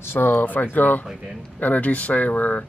So if Oh, I go in. Energy Saver,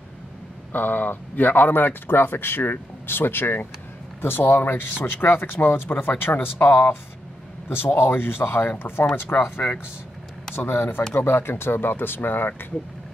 uh, yeah, automatic graphics shoot switching. This will automatically switch graphics modes, but if I turn this off, this will always use the high-end performance graphics. So then if I go back into about this Mac,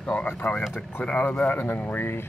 oh, I probably have to quit out of that and then re.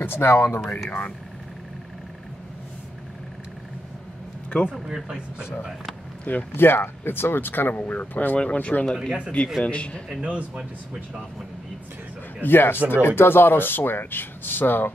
It's now on the Radeon. Cool. It's a weird place to put So- it, but, Yeah. Yeah, it's so it's kind of a weird All place. right, to why, put why don't it. you run but that I guess it, Geekbench? it, it, it knows when to switch it off when it needs to, so I guess. Yes, It's really it does auto switch. So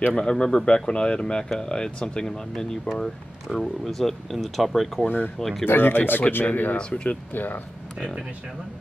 Yeah, I remember back when I had a Mac, I, I had something in my menu bar, or was that in the top right corner, like That where you I, I could switch it, manually yeah. switch it. yeah, Did it Yeah. finish downloading?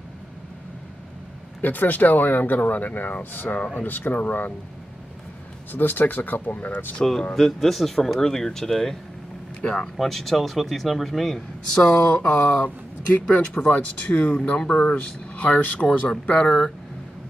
it finished downloading. I'm going to run it now. So I'm just going to run So this takes a couple minutes. So th- this is from earlier today. yeah. Why don't you tell us what these numbers mean? So uh, Geekbench provides two numbers. Higher scores are better.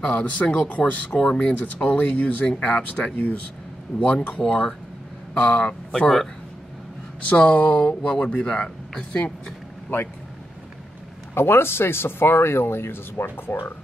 Uh, the single core score means it's only using apps that use one core. Uh, Like for, what? So what would be that? I think like I want to say Safari only uses one core.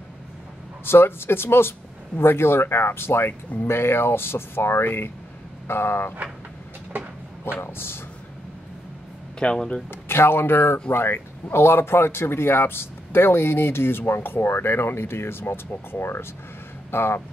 So it's it's most regular apps like Mail, Safari. Uh, what else? Calendar. calendar right a lot of productivity apps they only need to use one core they don't need to use multiple cores Um,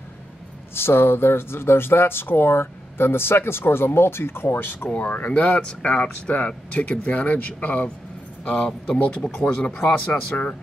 so there's there's that score then the second score is a multi-core score and that's apps that take advantage of uh, the multiple cores in a processor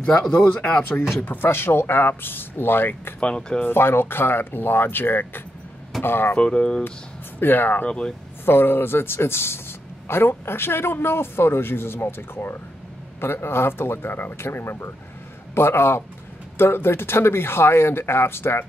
that, those apps are usually professional apps like Final Cut. final cut logic Photos. yeah Probably. photos it's it's i don't actually i don't know if photos uses multi-core but I- i'll have to look that out i can't remember but uh they tend to be high-end apps that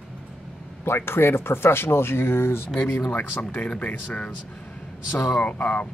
like creative professionals use maybe even like some databases so um,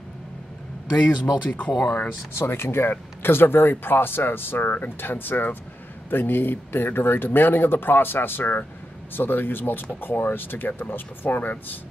they use multi-cores so they can get because they're very processor intensive they need they're, they're very demanding of the processor so they'll use multiple cores to get the most performance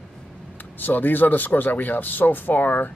so these are the scores that we have so far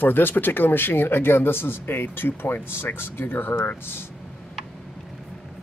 for this particular machine. Again, this is a 2.6 gigahertz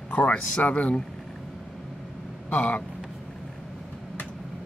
Core i7. Uh,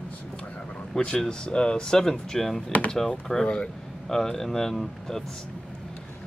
let's see if I have it on. Which is uh, seventh gen Intel, correct? Right. Uh, and then that's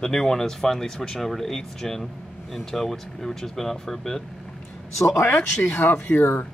the new one is finally switching over to eighth gen Intel, which, which has been out for a bit. So I actually have here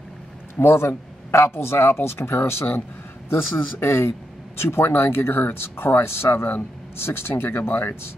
more of an apples to apples comparison. This is a 2.9 gigahertz Core i7, 16 gigabytes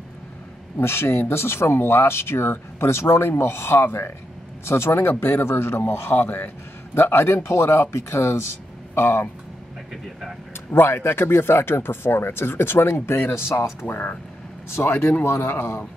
machine. This is from last year, but it's running Mojave. So it's running a beta version of Mojave. That I didn't pull it out because um, That could be a factor. Right, that could be a factor in performance. It's, it's running beta software, so I didn't want to um,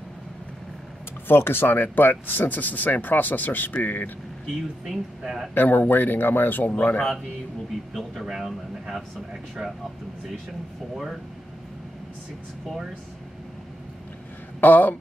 focus on it. But since it's the same processor speed Do you think that and we're waiting, I might as well run it. Mojave will be built around and have some extra optimization for six cores? Um,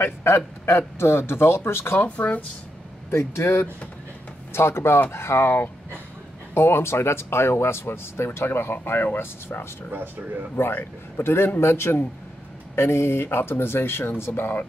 I, at at the developers conference, they did talk about how. Oh, I'm sorry. That's iOS was. They were talking about how iOS is faster. Faster, yeah. Right, but they didn't mention any optimizations about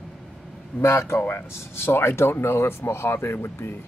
Mac OS. So I don't know if Mojave would be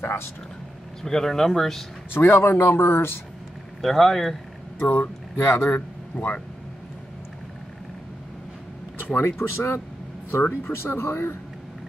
faster. So we got our numbers. So we have our numbers. They're higher. They're yeah, they're what? Twenty percent, thirty percent higher.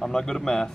I'm not good at math.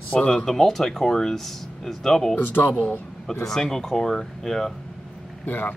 So well, the, the multi-core is is double, is double. But the yeah. single core, yeah. Yeah.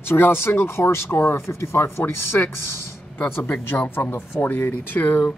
So we got a single core score of 5546. That's a big jump from the 4082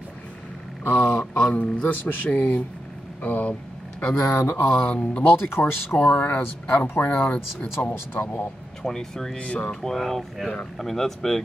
uh, on this machine. Um, and then on the multi-core score, as Adam pointed out, it's it's almost double. 23 So- and 12. Yeah. Yeah. I mean, that's big.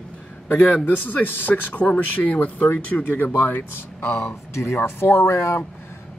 Again, this is a six-core machine with 32 gigabytes of DDR4 RAM.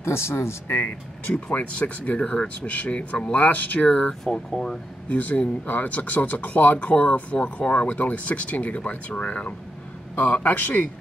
This is a 2.6 gigahertz machine from last year. Four core. using uh, it's a, so it's a quad core, four core with only 16 gigabytes of RAM. Uh, actually,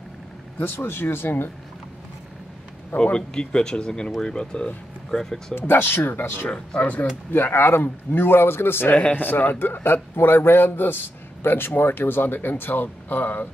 this was using. I Oh, want- but Geekbench isn't going to worry about the graphics, though. that's true. That's true. I was gonna. Yeah, Adam knew what I was gonna say. so I, that, when I ran this benchmark, it was on the Intel uh,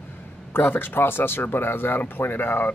graphics processor. But as Adam pointed out,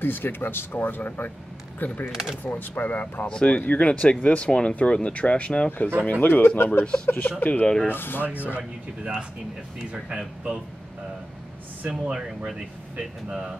these Geekbench scores aren't like, going to be influenced by that probably. So you're going to take this one and throw it in the trash now? Because, I mean, look at those numbers. Just get it out of here. Uh, here. Modular on YouTube is asking if these are kind of both uh, similar in where they fit in the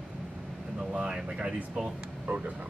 in the line. Like, are these both,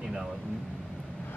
you know?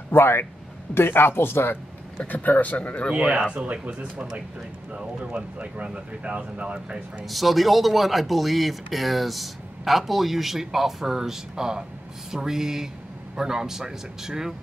right. The apples that the comparison. it will Yeah. So, like, was this one like three, the older one like around the three thousand dollar price range? So the older one, I believe, is Apple usually offers uh, three, or no, I'm sorry, is it two?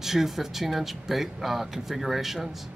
Two 15 inch ba- uh, configurations.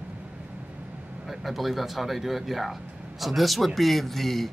I, I believe that's how they do it. Yeah. So Oh, this would yeah. be the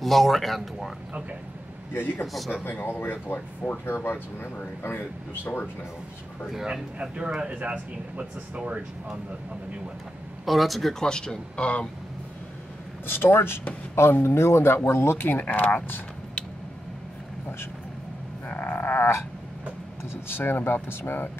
lower end one. Okay. Yeah, you can pump So- that thing all the way up to like four terabytes of memory. I mean, it- of storage now. It's crazy. Yeah. And Abdura is asking, what's the storage on the on the new one? Oh, that's a good question. Um, the storage on the new one that we're looking at. I should, ah, does it say anything about this Mac?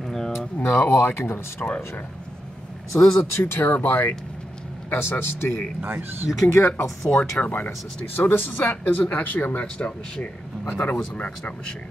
No. No. Well, I can go to storage. Yeah. So this is a two terabyte SSD. Nice. You can get a four terabyte SSD. So this is that isn't actually a maxed out machine. I thought it was a maxed out machine,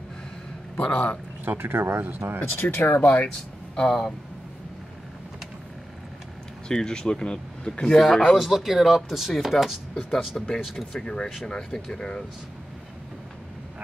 but uh, Still two terabytes is nice. it's two terabytes. Um, So you're just looking at the configuration. Yeah, I was looking it up to see if that's if that's the base configuration. I think it is.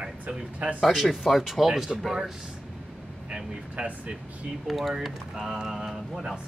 All right, so we've tested. Actually, 512 is the benchmarks, base. And we've tested keyboard. Um, what else?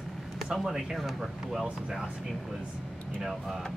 Someone I can't remember who else was asking was, you know, um,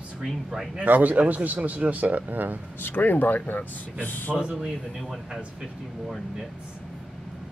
screen brightness. I was I was just going to suggest that. Yeah. Screen brightness. Because supposedly the new one has 50 more nits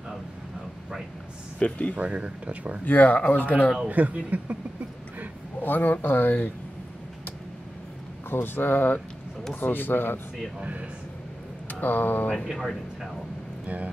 of, of brightness. 50. Right here, touch bar. Yeah, I was gonna. Oh, Why don't I close that? So we'll Close see if we that. can see it on this. Um, Um, it might be hard to tell. Yeah.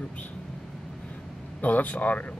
Oops. Oh, that's the audio.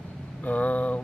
Uh,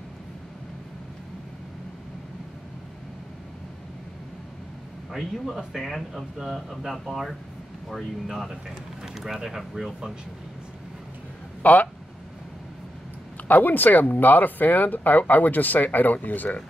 Are you a fan of the of that bar, or are you not a fan? Would you rather have real function keys? I I wouldn't say I'm not a fan. I, I would just say I don't use it.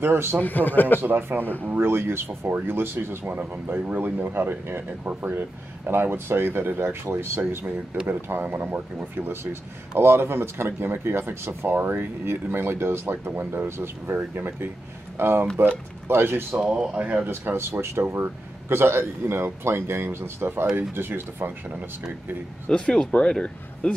There are some programs that I found it really useful for. Ulysses is one of them. They really know how to in- incorporate it, and I would say that it actually saves me a bit of time when I'm working with Ulysses. A lot of them, it's kind of gimmicky. I think Safari, it mainly does like the Windows, is very gimmicky. Um, but as you saw, I have just kind of switched over because I, you know, playing games and stuff. I just used the function and escape key. This feels brighter. This is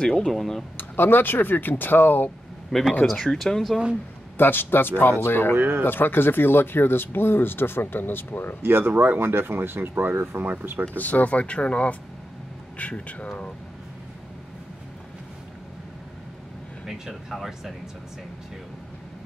the older one though. I'm not sure if you can tell. Maybe because the- True Tone's on. That's that's Yeah, probably that's probably it. it. That's because if you look here, this blue is different than this blue. Yeah, the right one definitely seems brighter from my perspective. So if I turn off True Tone, make sure the power settings are the same too.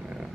yeah.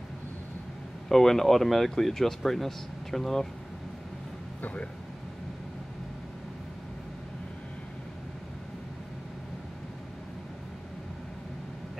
Oh, and automatically adjust brightness. Turn that off. oh yeah.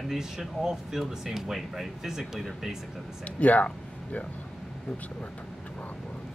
And these should all feel the same weight, right? Physically, they're basically the same. Yeah, yeah. Oops, I picked the wrong one.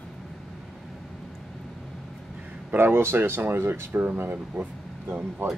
But I will say, as someone who's experimented with them, like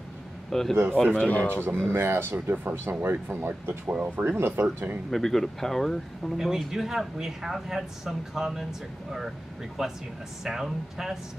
Uh, the 15 automatic. inch is a Oh, massive difference in weight from like the 12 or even the 13. Maybe go to power on them And we do have we have had some comments or, or requesting a sound test,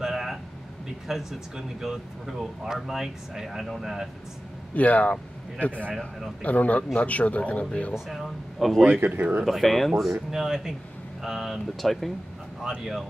but uh, because it's going to go through our mics, I, I don't know if it's Yeah, you're not If- gonna. I don't. I don't think. I don't know- not sure they're gonna be of the able- sound. Of well, you what? could hear it. The you could record fans? it. No, I think um, The typing. audio.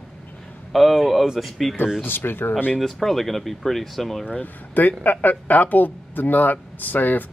Oh, oh, the Speakers. speakers. the speakers. I mean, this is probably going to be pretty similar, right? they a, a- Apple did not say if.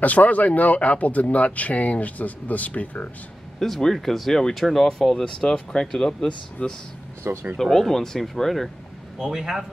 As far as I know, Apple did not change the, the speakers. This is weird because yeah, we turned off all this stuff, cranked it up. This this Still seems the brighter. old one seems brighter. Well, we have.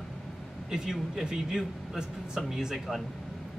If you if you do, let's put some music on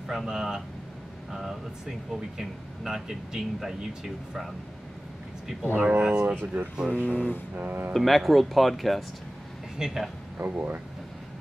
from. Uh, uh, let's think what we can not get dinged by YouTube from. Because people are Oh, asking. that's a good question. Uh, The Macworld podcast. yeah. Oh boy,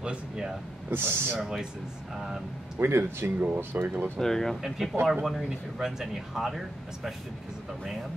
Listen. Yeah. It's- Listen to our voices. Um, we need a jingle so we can listen. There you go. and people are wondering if it runs any hotter, especially because of the RAM.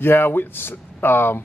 Yeah, we. Um,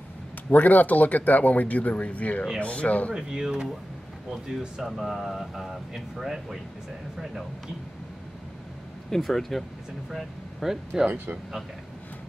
we're gonna have to look at that when we do the review. Yeah, when so we do a review, we'll do some uh, um, infrared. Wait, is it infrared? No, heat. Infrared, yeah. Is it infrared? Right? Yeah, I think so. Okay.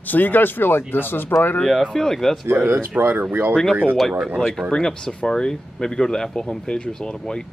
so you guys feel like You this have is brighter? Yeah, I feel like that's Yeah, brighter. that's brighter. We all bring up agree a that white, the right one like brighter. bring up Safari. Maybe go to the Apple homepage. There's a lot of white.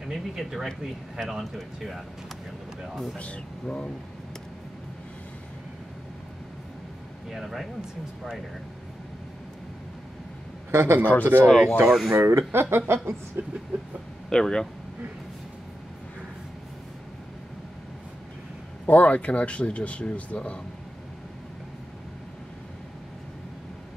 And maybe get directly head onto it too, Adam. You're a little bit off Oops, centered. wrong. Yeah, the right one seems brighter. Not course, today. all white. Dark mode. There we go. Or I can actually just use the. Um,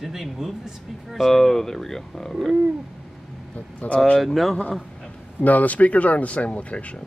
Did they move the speakers? Oh, no? there we go. Oh, okay. that, that's Uh, no, huh? No, the speakers are in the same location.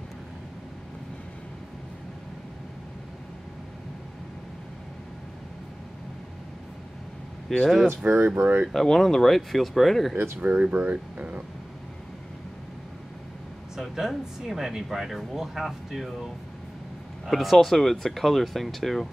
Yeah. It's very bright. That one on the right feels brighter. It's very bright. Yeah. So it doesn't seem any brighter. We'll have to. But it's uh, also it's a color thing too.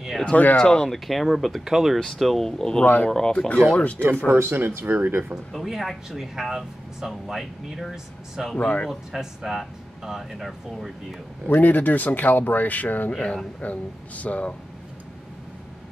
yeah. It's hard Yeah. to tell on the camera, but the color is still a little Right. more off. The on color- Color's in different. person, it's very different. But we actually have some light meters, so Right. we will test that uh, in our full review. We need to do some calibration Yeah. and and so,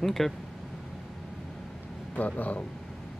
Okay. But um,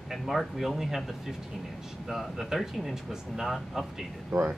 And Mark, we only have the 15 inch. The the 13 inch was not updated. Right.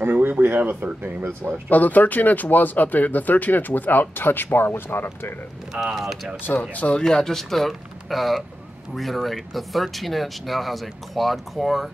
I mean, we, we have a 13, but it's last year. oh, the 13 inch was updated. The 13 inch without touch bar was not updated. Ah, okay. okay So yeah. so yeah, just to uh, reiterate, the 13 inch now has a quad core,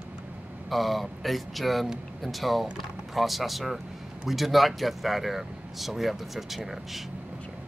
uh, eighth gen Intel processor. We did not get that in, so we have the 15 inch.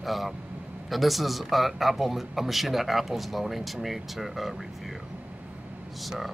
Um, and this is a Apple a machine that Apple's loaning to me to uh, review. So,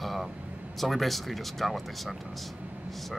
um, so we basically just got what they sent us. So,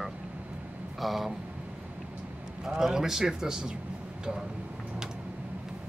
um, Uh, let me see if this is done.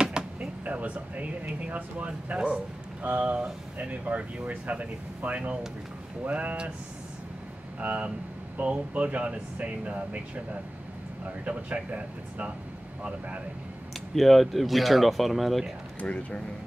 I think that was any- anything else you wanted to test. Whoa. Uh, any of our viewers have any final requests? Um, Bo Bojan is saying uh, make sure that or double check that it's not automatic. Yeah, it- we Yeah. turned off automatic. Yeah. We determined.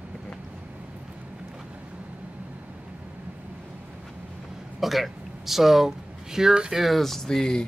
Okay, so here is the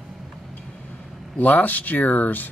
last year's.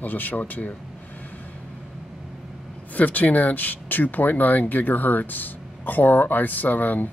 I'll just show it to you. 15 inch, 2.9 gigahertz Core i7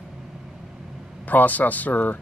processor,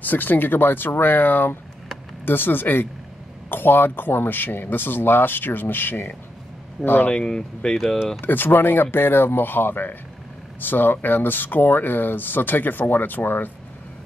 16 gigabytes of RAM. This is a quad core machine. This is last year's machine. Running beta. It's running a beta of Mojave. So, and the score is, so take it for what it's worth,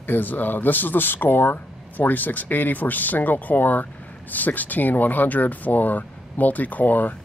is uh, this is the score 4680 for single core, 16100 for multi core.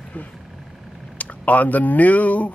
On the new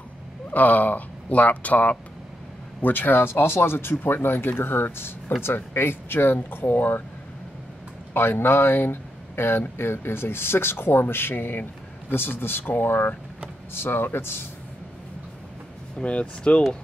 uh, laptop, which has also has a 2.9 gigahertz, but it's an 8th gen core i9, and it is a six core machine. This is the score. So it's I mean, it's still.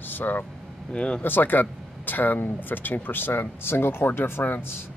so Yeah. it's like a 10 15% single core difference.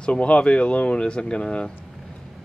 So Mojave alone isn't gonna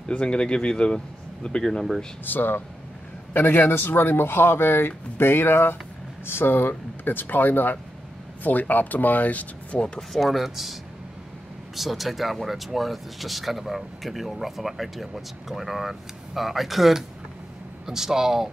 isn't gonna give you the the bigger numbers. So and again, this is running Mojave beta, so it's probably not fully optimized for performance. So take that what it's worth. It's just kind of a give you a rough idea of what's going on. Uh, I could install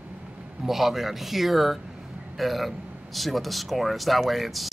Mojave on here and see what the score is. That way, it's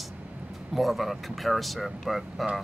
more of a comparison. But uh,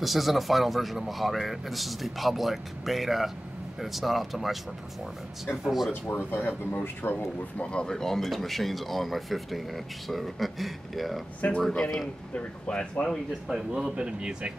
this isn't a final version of Mojave. This is the public beta, and it's not optimized for performance. And for what it's worth, I have the most trouble with Mojave on these machines on my 15 inch. So, yeah, Since we're about getting the request, why don't we just play a little bit of music?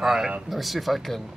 All right, Um, let me see if I can. you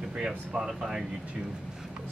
can bring up Spotify or YouTube.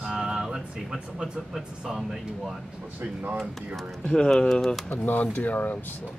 Uh, let's see. What's what's a, what's the song that you want? Let's say non DRM. Uh, a non-DRM. So.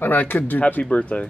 I mean, I could do. happy birthday.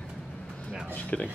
No. Just kidding.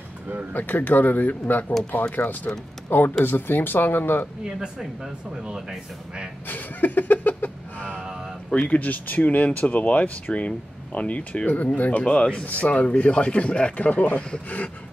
I could go to the Macworld podcast and. Oh, is the theme song on the? Yeah, that's thing. That's only a little nice of a man. um, Or you could just tune in to the live stream on YouTube And then of just- us. So it'd be like an echo.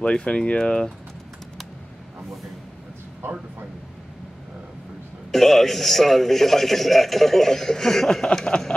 Leif, any uh, I'm looking. It's hard to find uh, free stuff. so it'd be like an echo.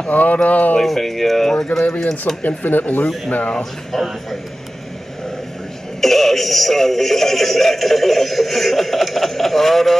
oh no! Leif, any uh, We're gonna be in some infinite loop now. Hard to find uh, free stuff. Oh no!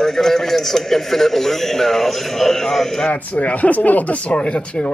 We're gonna be in some infinite loop now. Uh, that's yeah. That's a little disorienting. All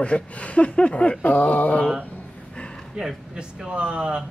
right. Uh, uh, yeah, just go uh,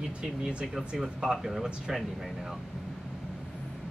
YouTube music. Let's see what's popular. What's trending right now?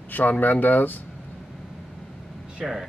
Shawn Mendes, Sure.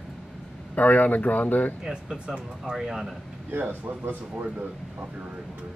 Ariana Grande. Yes, put some Ariana. Yes, let, let's avoid the copyright. We're,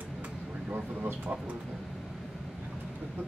we're going for the most popular thing.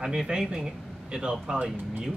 I mean, if anything, it'll probably mute.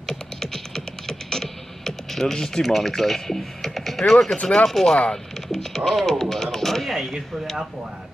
It'll just demonetize. Hey, look, it's an Apple ad. oh, that'll Oh yeah, you can put an Apple ad.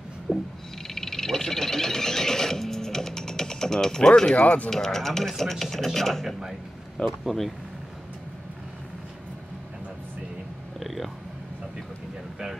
What's the computer? the what are the odds of that? I'm gonna switch to the shotgun mic. Oh, let me. And let's see. There you go. Some people can get a better.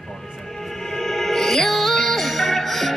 You,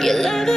you love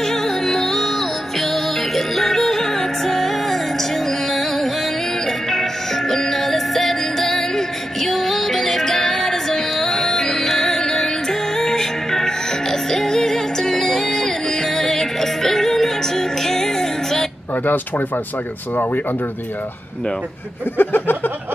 All right, that was 25 seconds. So are we under the? Uh, No.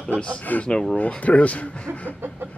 there's there's no rule. there is.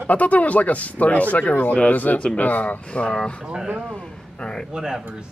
I thought there was like a 30 No. second rule. No, there it's- isn't? it's a miss. Uh, uh, Oh no. all right. Whatever's.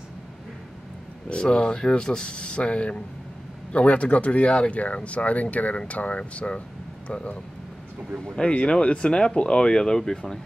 So here's the same. Oh, we have to go through the ad again. So I didn't get it in time. So, but um, Hey, you know what? It's an apple. Oh yeah, that would be funny.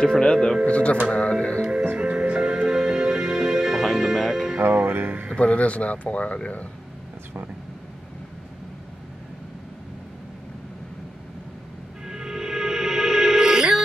Different ad though. it's a different ad. Oh, it is. But it is an Apple ad. Yeah. That's funny. You,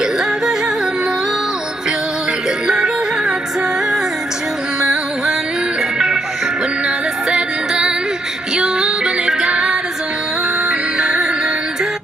you love it how I move you. You love it how I touch you, my one. When all is said and done, you believe God is a woman. And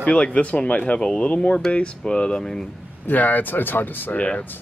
I feel like this one might have a little more bass, but I mean, Yeah, it's it's hard to say. Yeah. It's.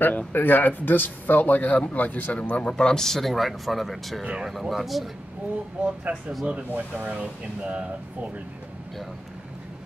Yeah. Uh, yeah, this felt like it had, like you said, remember, but I'm sitting right in front of it too, Yeah, and I'm we'll, not. we'll, we'll, we'll test it a little bit more thorough in the full review. Yeah.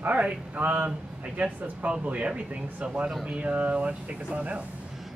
All right. Um, I guess that's probably everything. So why don't we? Uh, why don't you take us on out?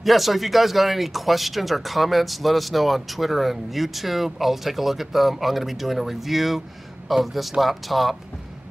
Yeah, so if you guys got any questions or comments, let us know on Twitter and YouTube. I'll take a look at them. I'm going to be doing a review of this laptop.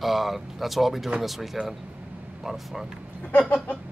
Uh, that's what I'll be doing this weekend. A lot of fun.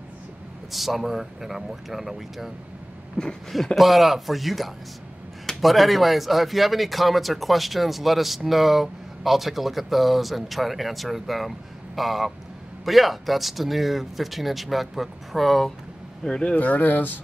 it's summer, and I'm working on the weekend. but uh, for you guys. But anyways, uh, if you have any comments or questions, let us know. I'll take a look at those and try to answer them. Uh, but yeah, that's the new 15-inch MacBook Pro. There it is. There it is.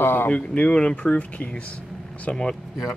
Um, new, new and improved keys, somewhat. Yep.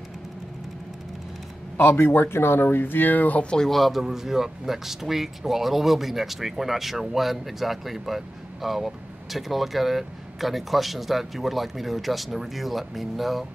I'll be working on a review. Hopefully, we'll have the review up next week. Well, it will be next week. We're not sure when exactly, but uh, we'll taking a look at it. Got any questions that you would like me to address in the review? Let me know.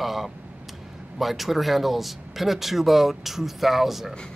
Uh, my Twitter handle is Pinatubo2000.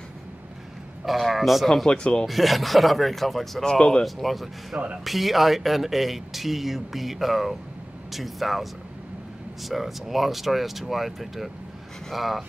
Uh, Not so- complex at all. Yeah, not, not very complex at all. Spell that. It's a long story. Spell it out. P I N A T U B O 2000. So it's a long story as to why I picked it. Uh,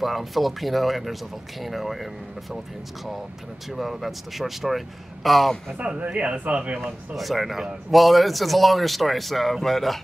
but I'm Filipino, and there's a volcano in the Philippines called Pinatubo. That's the short story. Um, That's not. Yeah, that's not a very long story. sorry, no. Well, it's, it's a longer story. So, but uh,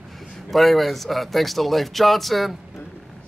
but anyways, uh, thanks to Leif Johnson.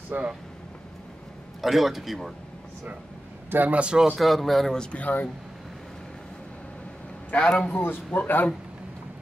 So, I do like the keyboard. so Dan Masaoka, the man who was behind. Adam, who was wor- Adam,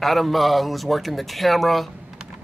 Adam, uh, who was working the camera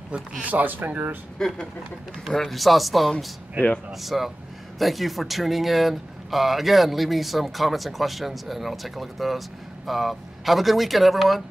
with you saw his fingers, you saw his thumbs. Yeah. So, thank you for tuning in. Uh, again, leave me some comments and questions, and I'll take a look at those. Uh, have a good weekend, everyone.